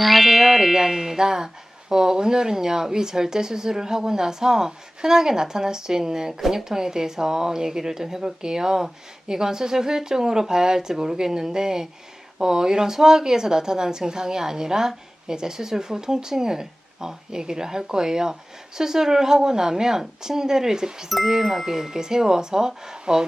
안녕하세요. 릴리안입니다. 어, 오늘은요, 위 절제 수술을 하고 나서 흔하게 나타날 수 있는 근육통에 대해서 얘기를 좀 해볼게요. 이건 수술 후유증으로 봐야 할지 모르겠는데, 어, 이런 소화기에서 나타나는 증상이 아니라 이제 수술 후 통증을 어, 얘기를 할 거예요. 수술을 하고 나면 침대를 이제 비스듬하게 이렇게 세워서 어,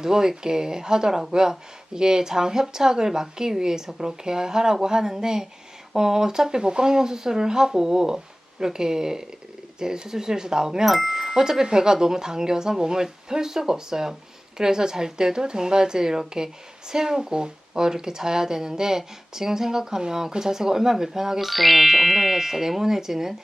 누워있게 하더라고요. 이게 장 협착을 막기 위해서 그렇게 하라고 하는데, 어, 어차피 복강경 수술을 하고 이렇게 이제 수술실에서 나오면 어차피 배가 너무 당겨서 몸을 펼 수가 없어요. 그래서 잘 때도 등받이를 이렇게 세우고 어, 이렇게 자야 되는데 지금 생각하면 그 자세가 얼마나 불편하겠어요. 그래서 엉덩이가 진짜 네모내지는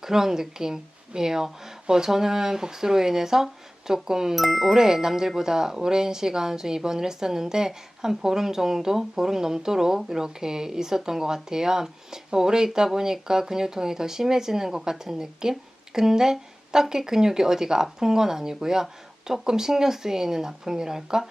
그런 느낌 이에요. 어, 저는 복수로 인해서 조금 오래 남들보다 오랜 시간 좀 입원을 했었는데 한 보름 정도 보름 넘도록 이렇게 있었던 것 같아요. 오래 있다 보니까 근육통이 더 심해지는 것 같은 느낌? 근데 딱히 근육이 어디가 아픈 건 아니고요. 조금 신경 쓰이는 아픔이랄까?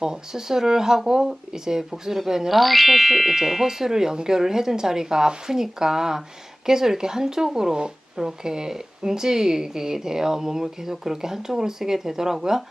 어, 수술을 하고 이제 복수를 빼느라 수술, 이제 호수를 연결을 해둔 자리가 아프니까 계속 이렇게 한쪽으로 이렇게 움직이게 돼요. 몸을 계속 그렇게 한쪽으로 쓰게 되더라고요.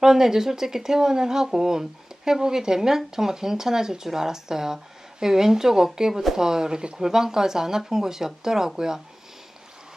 그런데 이제 솔직히 퇴원을 하고 회복이 되면 정말 괜찮아질 줄 알았어요. 왼쪽 어깨부터 이렇게 골반까지 안 아픈 곳이 없더라고요.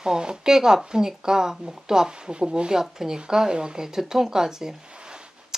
어, 어깨가 아프니까 목도 아프고 목이 아프니까 이렇게 두통까지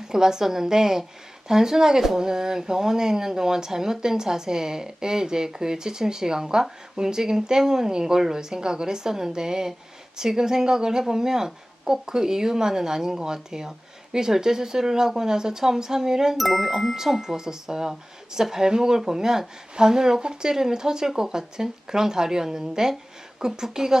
이렇게 왔었는데 단순하게 저는 병원에 있는 동안 잘못된 자세의 이제 그 지침 시간과 움직임 때문인 걸로 생각을 했었는데 지금 생각을 해보면 꼭 그 이유만은 아닌 것 같아요. 위 절제 수술을 하고 나서 처음 3일은 몸이 엄청 부었었어요. 진짜 발목을 보면 바늘로 콕 찌르면 터질 것 같은 그런 다리였는데 그 붓기가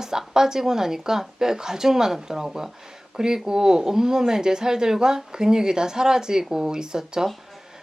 싹 빠지고 나니까 뼈에 가죽만 남더라고요. 그리고 온몸에 이제 살들과 근육이 다 사라지고 있었죠.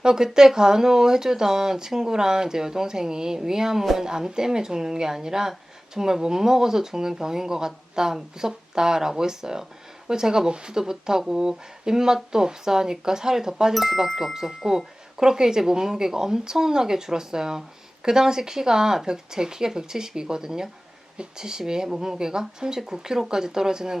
어, 그때 간호해주던 친구랑 이제 여동생이 위암은 암 때문에 죽는 게 아니라 정말 못 먹어서 죽는 병인 것 같다, 무섭다라고 했어요. 그리고 제가 먹지도 못하고 입맛도 없어 하니까 살이 더 빠질 수밖에 없었고 그렇게 이제 몸무게가 엄청나게 줄었어요. 그 당시 키가 100, 제 키가 172거든요. 172에 몸무게가 39kg까지 떨어지는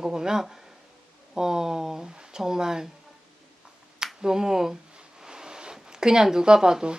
거 보면 어 정말 너무 그냥 누가 봐도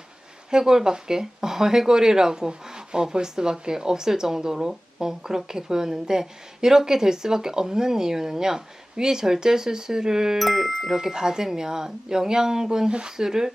해골밖에 어, 해골이라고 어, 볼 수밖에 없을 정도로 어, 그렇게 보였는데 이렇게 될 수밖에 없는 이유는요 위 절제 수술을 이렇게 받으면 영양분 흡수를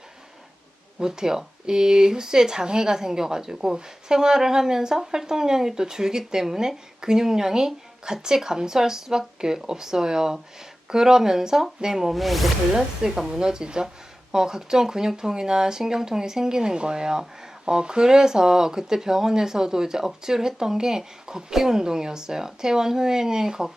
못해요. 이 흡수에 장애가 생겨가지고 생활을 하면서 활동량이 또 줄기 때문에 근육량이 같이 감소할 수밖에 없어요. 그러면서 내 몸에 이제 밸런스가 무너지죠. 어, 각종 근육통이나 신경통이 생기는 거예요. 어, 그래서 그때 병원에서도 이제 억지로 했던 게 걷기 운동이었어요. 퇴원 후에는 걷기,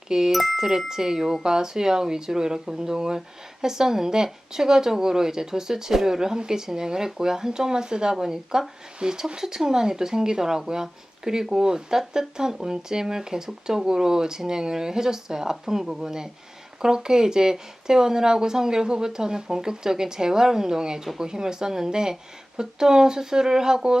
스트레치, 요가, 수영 위주로 이렇게 운동을 했었는데 추가적으로 이제 도수 치료를 함께 진행을 했고요. 한쪽만 쓰다 보니까 이 척추측만이 또 생기더라고요. 그리고 따뜻한 온찜을 계속적으로 진행을 해줬어요. 아픈 부분에. 그렇게 이제 퇴원을 하고 3개월 후부터는 본격적인 재활 운동에 조금 힘을 썼는데 보통 수술을 하고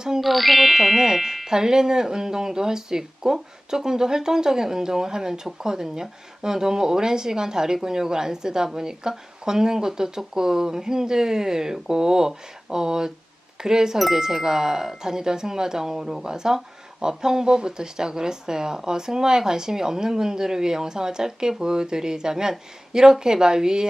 3개월 후부터는 달리는 운동도 할 수 있고 조금 더 활동적인 운동을 하면 좋거든요. 어, 너무 오랜 시간 다리 근육을 안 쓰다 보니까 걷는 것도 조금 힘들고 어 그래서 이제 제가 다니던 승마장으로 가서 어, 평보부터 시작을 했어요. 어, 승마에 관심이 없는 분들을 위해 영상을 짧게 보여드리자면 이렇게 말 위에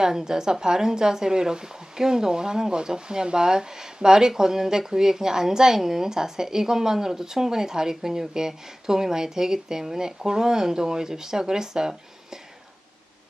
앉아서 바른 자세로 이렇게 걷기 운동을 하는 거죠. 그냥 말 말이 걷는데 그 위에 그냥 앉아 있는 자세 이것만으로도 충분히 다리 근육에 도움이 많이 되기 때문에 그런 운동을 좀 시작을 했어요.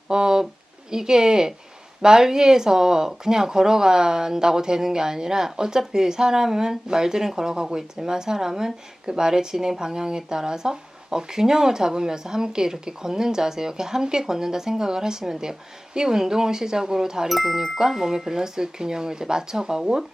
어 이게 말 위에서 그냥 걸어간다고 되는 게 아니라 어차피 사람은 말들은 걸어가고 있지만 사람은 그 말의 진행 방향에 따라서 어, 균형을 잡으면서 함께 이렇게 걷는 자세, 이렇게 함께 걷는다 생각을 하시면 돼요. 이 운동을 시작으로 다리 근육과 몸의 밸런스 균형을 이제 맞춰가고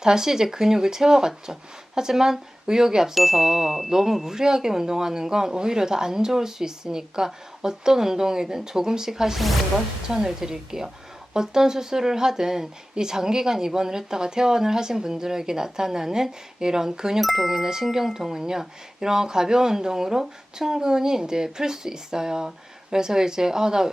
다시 이제 근육을 채워갔죠. 하지만 의욕이 앞서서 너무 무리하게 운동하는 건 오히려 더 안 좋을 수 있으니까 어떤 운동이든 조금씩 하시는 걸 추천을 드릴게요. 어떤 수술을 하든 이 장기간 입원을 했다가 퇴원을 하신 분들에게 나타나는 이런 근육통이나 신경통은요, 이런 가벼운 운동으로 충분히 이제 풀 수 있어요. 그래서 이제 아, 나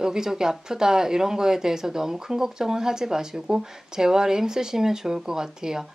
여기저기 아프다 이런 거에 대해서 너무 큰 걱정은 하지 마시고 재활에 힘쓰시면 좋을 것 같아요.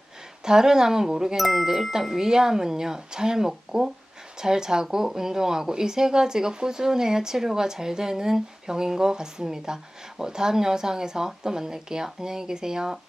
다른 암은 모르겠는데 일단 위암은요, 잘 먹고 잘 자고 운동하고 이 세 가지가 꾸준해야 치료가 잘 되는 병인 것 같습니다. 어, 다음 영상에서 또 만날게요. 안녕히 계세요.